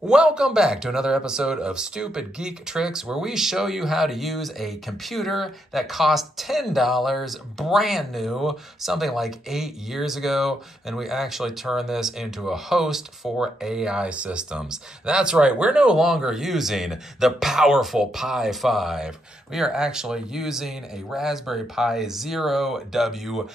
Welcome back to another episode of Stupid Geek Tricks, where we show you how to use a computer that cost $10 brand new, something like eight years ago, and we actually turn this into a host for AI systems. That's right, we're no longer using the powerful Pi 5. We are actually using a Raspberry Pi Zero W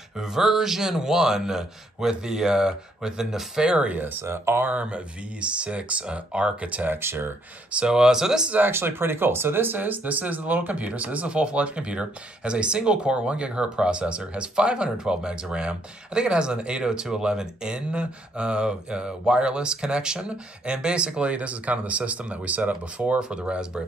version 1 with the, uh, with the nefarious uh, ARM v6 uh, architecture. So, uh, so this is actually pretty cool. So this is this is the little computer. So this is a full-fledged computer. Has a single core, one gigahertz processor. Has 512 megs of RAM. I think it has an 802.11n uh, uh, wireless connection. And basically, this is kind of the system that we set up before for the Raspberry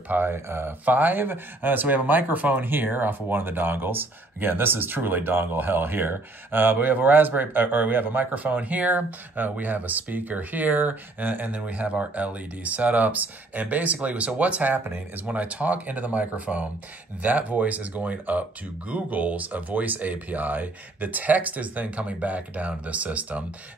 Pi uh, 5. Uh, so we have a microphone here off of one of the dongles. Again, this is truly dongle hell here. Uh, but we have a Raspberry, or we have a microphone here. we have a speaker here, and, and then we have our LED LED setups. And basically, so what's happening is when I talk into the microphone, that voice is going up to Google's a voice API. The text is then coming back down to the system.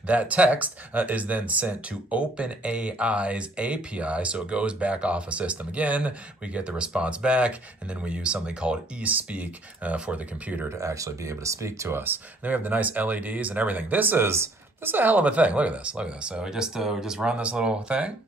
That text uh, is then sent to OpenAI's API. So it goes back off a system again. We get the response back, and then we use something called eSpeak uh, for the computer to actually be able to speak to us. then we have the nice LEDs and everything. This is this is a hell of a thing. Look at this. Look at this. So we just uh, we just run this little thing.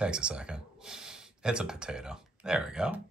Takes a second. It's a potato. There we go.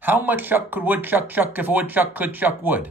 How much chuck could woodchuck chuck if a woodchuck could chuck wood?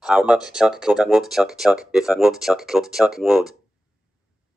How much chuck could a woodchuck chuck chuck if a woodchuck could chuck wood?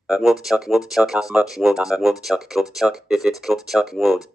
A woodchuck would chuck as much wood as a woodchuck could chuck if it could chuck wood.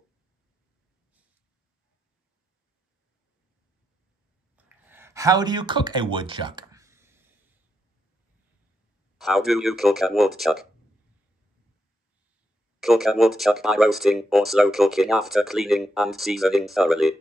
How do you cook a woodchuck? How do you cook a woodchuck? Cook a woodchuck by roasting or slow cooking after cleaning and seasoning thoroughly.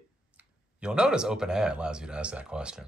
You'll notice OpenAI allows you to ask that question.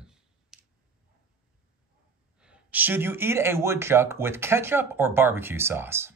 Should you eat a woodchuck with ketchup or barbecue sauce?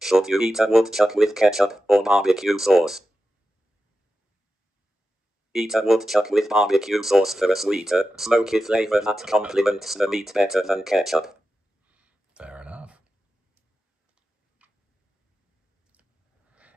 Should you eat a woodchuck with ketchup or barbecue sauce? Eat a woodchuck with barbecue sauce for a sweeter, smoky flavor that complements the meat better than ketchup. Fair enough.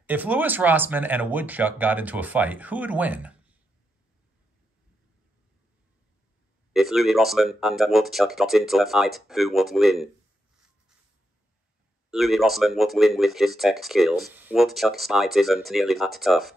If Louis Rossmann and a woodchuck got into a fight, who would win? If Louis Rossmann and a woodchuck got into a fight, who would win? Louis Rossmann would win with his tech skills. Woodchuck's fight isn't nearly that tough.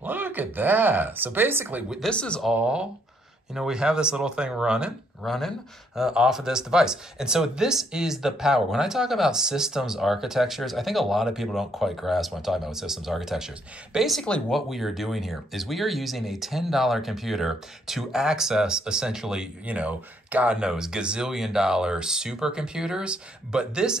Look at that. So basically, this is all, you know, we have this little thing running, running uh, off of this device. And so this is the power. When I talk about systems architectures, I think a lot of people don't quite grasp when I'm talking about systems architectures. Basically, what we are doing here is we are using a $10 computer to access essentially, you know, God knows, gazillion dollar supercomputers, but this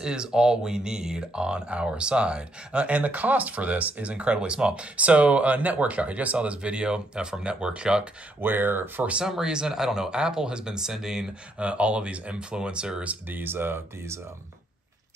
is all we need on our side. Uh, and the cost for this is incredibly small. So uh, Network Chuck, I just saw this video uh, from Network Chuck where for some reason, I don't know, Apple has been sending uh, all of these influencers, these, uh, these, um,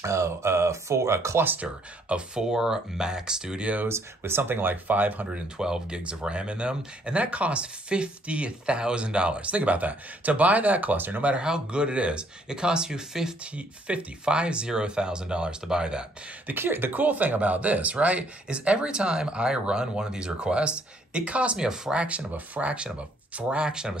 uh, four, a cluster of four Mac studios with something like 512 gigs of RAM in them. And that costs $50,000. Think about that. To buy that cluster, no matter how good it is, it costs you 50, 50, $50,000 to buy that. The, the cool thing about this, right, is every time I run one of these requests, it costs me a fraction of a fraction of a fraction of a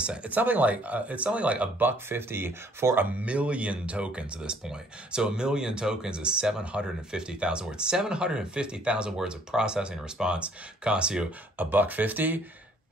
cent. It's something like uh, it's something like a buck fifty for a million tokens at this point. So a million tokens is seven hundred and fifty thousand words. Seven hundred and fifty thousand words of processing response costs you a buck fifty.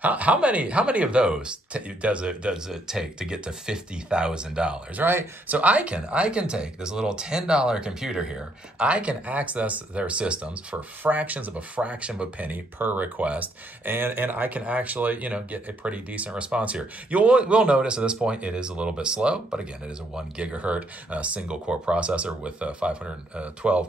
How, how many how many of those t- does it does it take to get to fifty thousand dollars, right? So I can I can take this little ten dollar computer here. I can access their systems for fractions of a fraction of a penny per request, and and I can actually you know get a pretty decent response here. You'll will notice at this point it is a little bit slow, but again it is a one gigahertz uh, single core processor with uh, 512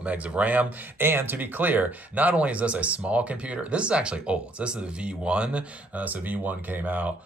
megs of RAM. And to be clear, not only is this a small computer, this is actually old. This is a V1. Uh, so V1 came out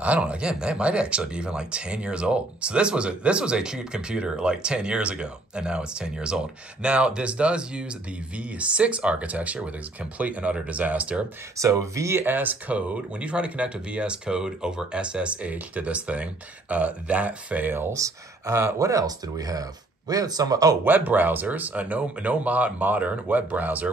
I don't know. Again, they might actually be even like 10 years old. So this was a this was a cheap computer like 10 years ago, and now it's 10 years old. Now, this does use the V6 architecture, which is a complete and utter disaster. So VS Code, when you try to connect a VS Code over SSH to this thing, uh, that fails. Uh, what else did we have? We had some, oh, web browsers, a no, no mod modern web browser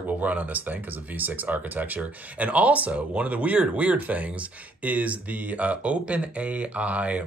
will run on this thing because of V6 architecture. And also, one of the weird, weird things is the uh, OpenAI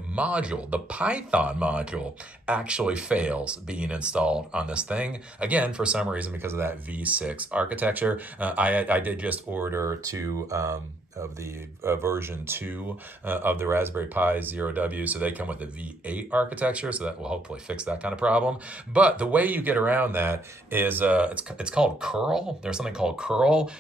module, the Python module actually fails being installed on this thing. Again, for some reason, because of that V6 architecture. Uh, I, I did just order to, um, of the uh, version 2 uh, of the Raspberry Pi Zero W. So they come with a V8 architecture, so that will hopefully fix that kind of problem. But the way you get around that is uh, it's, it's called curl. There's something called curl.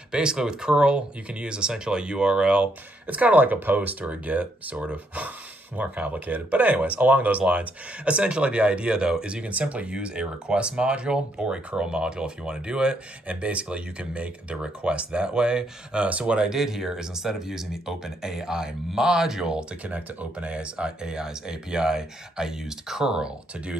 Basically, with curl, you can use essentially a URL. It's kind of like a post or a get, sort of. more complicated. But anyways, along those lines, essentially the idea though is you can simply use a request module or a curl module if you want to do it. And basically you can make the request that way. Uh, so what I did here is instead of using the OpenAI module to connect to OpenAI's AI's API, I used curl to do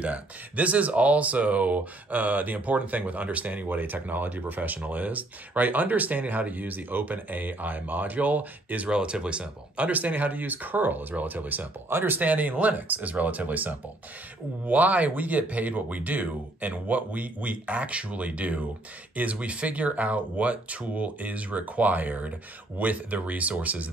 that. This is also uh, the important thing with understanding what a technology professional is, right? Understanding how to use the OpenAI module is relatively simple. Understanding how to use curl is relatively simple simple. Understanding Linux is relatively simple. Why we get paid what we do and what we, we actually do is we figure out what tool is required with the resources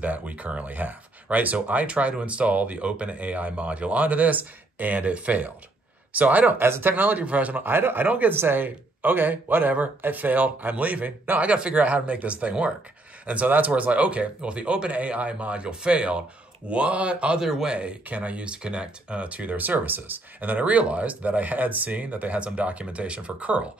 that we currently have, right? So I try to install the OpenAI module onto this and it failed. So I don't, as a technology professional, I don't, I don't get to say, okay, whatever, it failed, I'm leaving. No, I got to figure out how to make this thing work. And so that's where it's like, okay, well, if the OpenAI module failed, what other way can I use to connect uh, to their services? And then I realized that I had seen that they had some documentation for curl.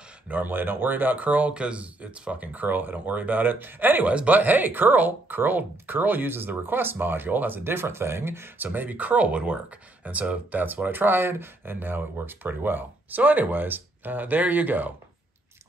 Normally I don't worry about curl because it's fucking curl. I don't worry about it. Anyways, but hey, curl, curl, curl uses the request module. That's a different thing. So maybe curl would work. And so that's what I tried and now it works pretty well. So anyways, uh, there you go.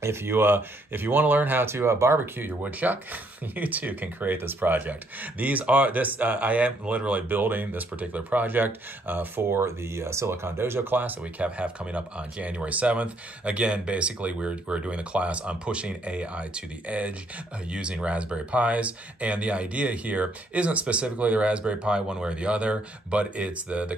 If you uh, if you want to learn how to uh, barbecue your woodchuck, you too can create this project. These are this uh, I am literally building this particular project uh, for the uh, Silicon Dojo class that we have, coming up on January seventh. Again, basically we're we're doing the class on pushing AI to the edge uh, using Raspberry Pis, and the idea here isn't specifically the Raspberry Pi one way or the other, but it's the the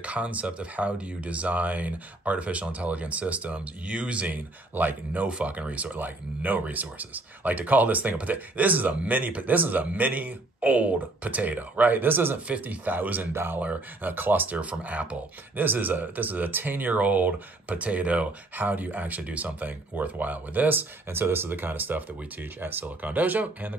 concept of how do you design artificial intelligence systems using like no fucking resource like no resources. Like to call this thing a potato, this is a mini, this is a mini old potato, right? This isn't $50,000 uh, cluster from Apple. This is a, this is a 10 year old potato. How do you actually do something worthwhile with this? And so this is the kind of stuff that we teach at Silicon Dojo and the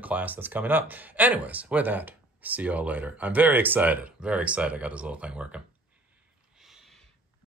class that's coming up. Anyways, with that, see y'all later. I'm very excited, very excited. I got this little thing working.